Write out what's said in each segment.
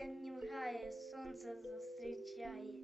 темнім грає, сонце зустрічає,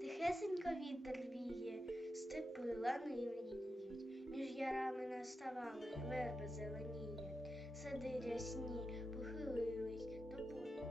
тихесенько вітер віє, степи лани мріють, між ярами наставали верби зеленіють, сади рясні похилились до поля.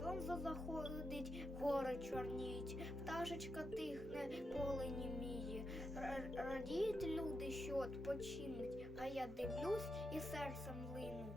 Сонце заходить, гори чорніють, пташечка тихне, поле німіє. Радіють люди, що відпочинуть, а я дивлюсь і серцем лину.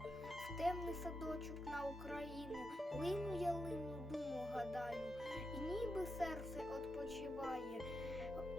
В темний садочок на Україну, лину я лину, думу гадаю, і ніби серце відпочиває,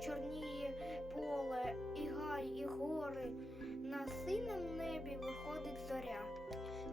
чорніє поле, і гай, і гори. На синем небі виходить зоря.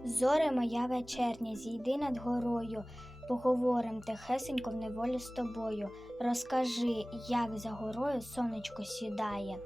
Зоре моя вечерня, зійди над горою, поговорим тихесенько в неволі з тобою. Розкажи, як за горою сонечко сідає,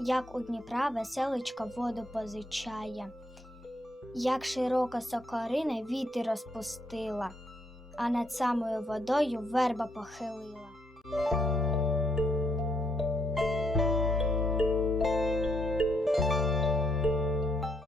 як у Дніпра веселечка воду позичає, як широка сокорина віти розпустила, а над самою водою верба похилила.